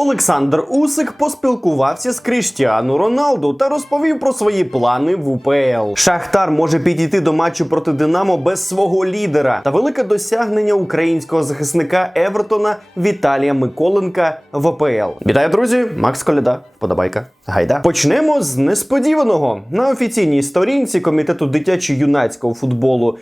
Олександр Усик поспілкувався з Кріштіану Роналду та розповів про свої плани в УПЛ. Шахтар може підійти до матчу проти Динамо без свого лідера та велике досягнення українського захисника Евертона Віталія Миколенка в ОПЛ. Вітаю, друзі! Макс Коляда, вподобайка. Гайда. Почнемо з несподіваного на офіційній сторінці комітету дитячо-юнацького футболу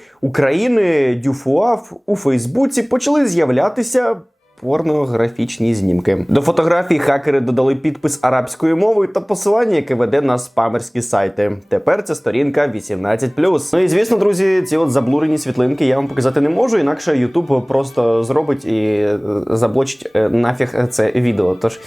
України Дюфуаф у Фейсбуці почали з'являтися. Порнографічні знімки. До фотографій хакери додали підпис арабською мовою та посилання, яке веде на спамерські сайти. Тепер ця сторінка 18+. Ну і звісно, друзі, ці от заблурені світлинки я вам показати не можу, інакше YouTube просто зробить і е, заблочить е, нафіг це відео. Тож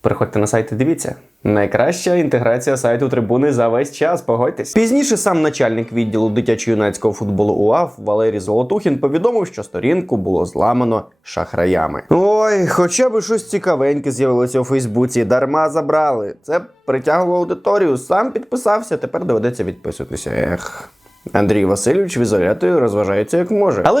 Переходьте на сайт і дивіться. Найкраща інтеграція сайту трибуни за весь час. Погодьтесь. Пізніше сам начальник відділу дитячо-юнацького футболу УАФ Валерій Золотухін повідомив, що сторінку було зламано шахраями. Ой, хоча б щось цікавеньке з'явилося у Фейсбуці. Дарма забрали. Це притягував аудиторію. Сам підписався. Тепер доведеться відписуватися. Ех. Андрій Васильович в ізоляторі розважається як може. Але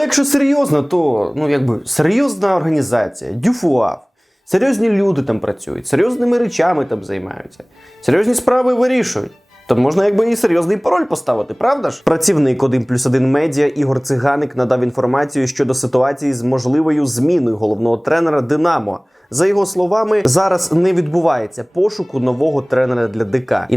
якщо серйозно, то ну якби серйозна організація, дюфуав. Серйозні люди там працюють, серйозними речами там займаються, серйозні справи вирішують. То можна якби і серйозний пароль поставити, правда ж? Працівник 1 плюс 1 медіа Ігор Циганик надав інформацію щодо ситуації з можливою зміною головного тренера Динамо. За його словами, зараз не відбувається пошуку нового тренера для ДК. І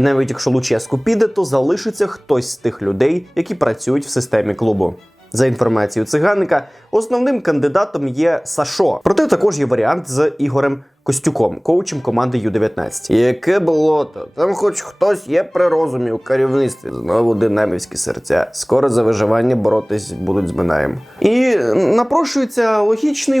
навіть якщо Луческу піде, то залишиться хтось з тих людей, які працюють в системі клубу. За інформацією циганника, основним кандидатом є Сашо. Проте також є варіант з Ігорем Костюком, коучем команди Ю-19. Яке болото? Там хоч хтось є при розумі у керівництві. Знову динамівські серця. Скоро за виживання боротись будуть з Минаєм. І напрошується логічний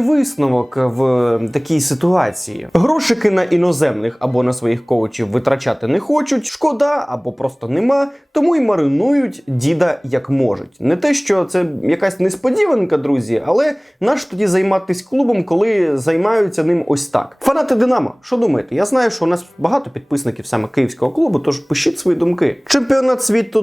висновок в такій ситуації. Грошики на іноземних або на своїх коучів витрачати не хочуть, шкода або просто нема, тому й маринують діда як можуть. Не те, що це якась несподіванка, друзі, але наш тоді займатися клубом, коли займаються ним ось так. Фанати Динамо, що думаєте? Я знаю, що у нас багато підписників саме київського клубу, тож пишіть свої думки. Чемпіонат світу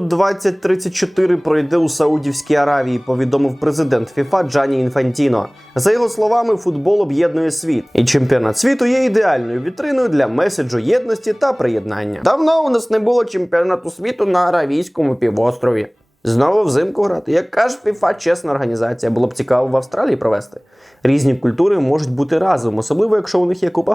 2034 пройде у Саудівській Аравії, повідомив президент ФІФА Джані Інфантіно. За його словами, футбол об'єднує світ, і чемпіонат світу є ідеальною вітриною для меседжу єдності та приєднання. Давно у нас не було чемпіонату світу на Аравійському півострові. Знову взимку грати. Яка ж FIFA чесна організація, було б цікаво в Австралії провести. Різні культури можуть бути разом, особливо якщо у них є купа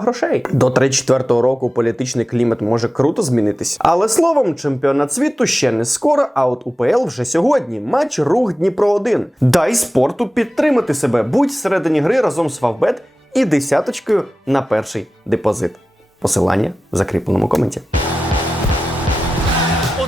грошей. До 34-го року політичний клімат може круто змінитись. Але словом, чемпіонат світу ще не скоро, а от УПЛ вже сьогодні. Матч рух Дніпро 1 Дай спорту підтримати себе. Будь всередині гри разом з Фавбет і десяточкою на перший депозит. Посилання в закріпленому коменті.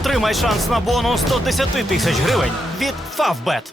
Отримай шанс на бонус 110 тисяч гривень від Favbet.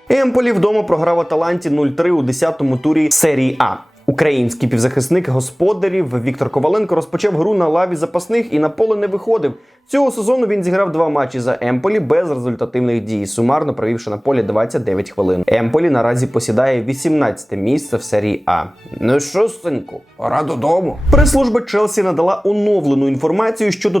Емполі вдома програв Аталанті 0-3 у 10-му турі серії А. Український півзахисник господарів Віктор Коваленко розпочав гру на лаві запасних і на поле не виходив. Цього сезону він зіграв два матчі за Емполі без результативних дій, сумарно провівши на полі 29 хвилин. Емполі наразі посідає 18 місце в серії А. Ну що, синку, пора додому. Прес-служба Челсі надала оновлену інформацію щодо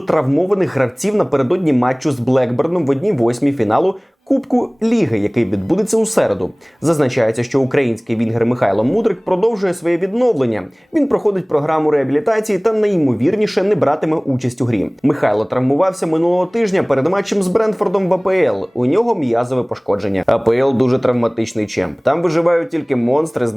травмованих гравців напередодні матчу з Блекберном в одній восьмій фіналу Кубку Ліги, який відбудеться у середу. Зазначається, що український вінгер Михайло Мудрик продовжує своє відновлення. Він проходить програму реабілітації та найімовірніше не братиме участь у грі. Михайло травмувався минулого тижня перед матчем з Брентфордом в АПЛ. У нього м'язове пошкодження. АПЛ дуже травматичний чемп. Там виживають тільки монстри з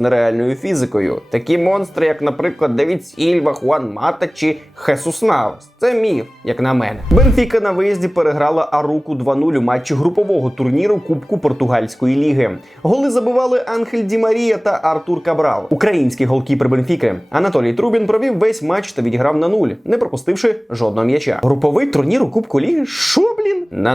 нереальною фізикою. Такі монстри, як, наприклад, Девід Сільва, Хуан Мата чи Хесус Навас. Це міф, як на мене. Бенфіка на виїзді переграла Аруку 2-0 у матчі групового турніру Кубку Португальської ліги. Голи забивали Анхель Ді Марія та Артур Кабрал. Український голкіпер Бенфіки Анатолій Трубін провів весь матч та відіграв на нуль, не пропустивши жодного м'яча. Груповий турнір у Кубку Ліги? Що, блін? На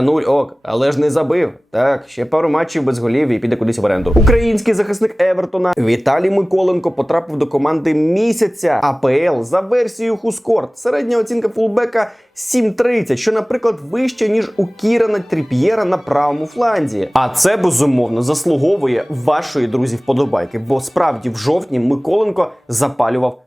нуль ок, але ж не забив. Так, ще пару матчів без голів і піде кудись в оренду. Український захисник Евертона Віталій Миколенко потрапив до команди місяця АПЛ за версією Хускорт. Середня оцінка фулбека 7.30, що, наприклад, вище ніж у Кірана Тріп'єра на правому фланзі. А це безумовно заслуговує вашої друзі вподобайки, бо справді в жовтні Миколенко запалював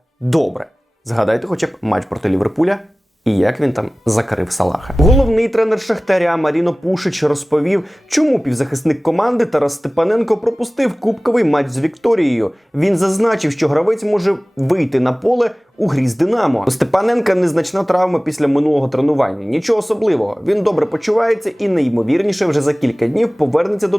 добре. Згадайте, хоча б матч проти Ліверпуля І як він там закрив Салаха. Головний тренер Шахтаря Маріно Пушич розповів, чому півзахисник команди Тарас Степаненко пропустив кубковий матч з Вікторією. Він зазначив, що гравець може вийти на поле у грі з Динамо. У Степаненка незначна травма після минулого тренування. Нічого особливого. Він добре почувається і найімовірніше вже за кілька днів повернеться до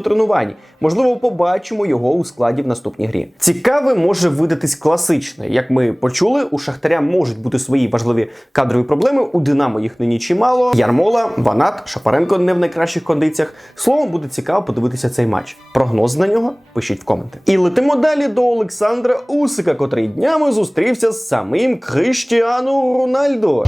тренувань. Можливо, побачимо його у складі в наступній грі. Цікаве може видатись класичне. Як ми почули, у Шахтаря можуть бути свої важливі кадрові проблеми. У Динамо їх нині чимало. Ярмола, Ванат, Шапаренко не в найкращих кондиціях. Словом, буде цікаво подивитися цей матч. Прогноз на нього пишіть в коменти. І летимо далі до Олександра Усика, котрий днями зустрівся з самим Криштіану Рональдо.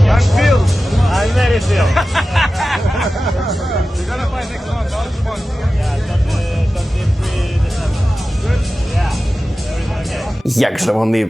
Як же вони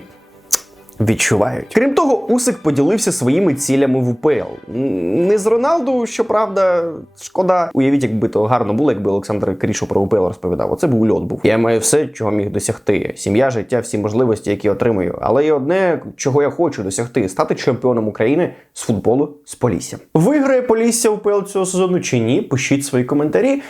відчувають? Крім того, Усик поділився своїми цілями в УПЛ. Не з Роналду, щоправда, шкода. Уявіть, якби то гарно було, якби Олександр Крішо про УПЛ розповідав. Оце був льот був. Я маю все, чого міг досягти. Сім'я, життя, всі можливості, які отримую. Але є одне, чого я хочу досягти: стати чемпіоном України з футболу з Полісся. Виграє Полісся УПЛ цього сезону чи ні? Пишіть свої коментарі.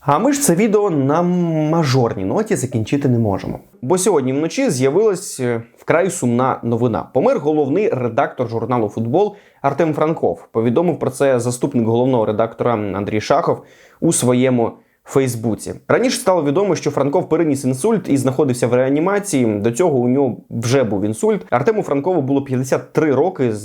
А ми ж це відео на мажорній ноті закінчити не можемо. Бо сьогодні вночі з'явилась е, вкрай сумна новина. Помер головний редактор журналу Футбол Артем Франков. Повідомив про це заступник головного редактора Андрій Шахов у своєму Фейсбуці. Раніше стало відомо, що Франков переніс інсульт і знаходився в реанімації. До цього у нього вже був інсульт. Артему Франкову було 53 роки. З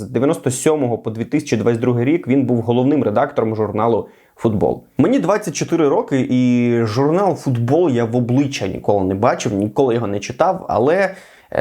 97 по 2022 рік він був головним редактором журналу Футбол. Мені 24 роки, і журнал Футбол я в обличчя ніколи не бачив, ніколи його не читав. Але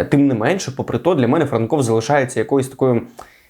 тим не менше, попри то, для мене Франков залишається якоюсь такою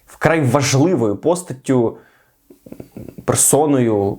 вкрай важливою постаттю, персоною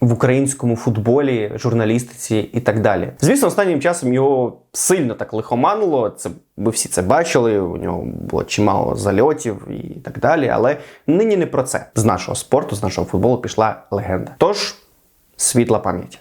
в українському футболі, журналістиці і так далі. Звісно, останнім часом його сильно так лихоманило. Це ви всі це бачили. У нього було чимало зальотів і так далі. Але нині не про це. З нашого спорту, з нашого футболу пішла легенда. Тож світла пам'ять.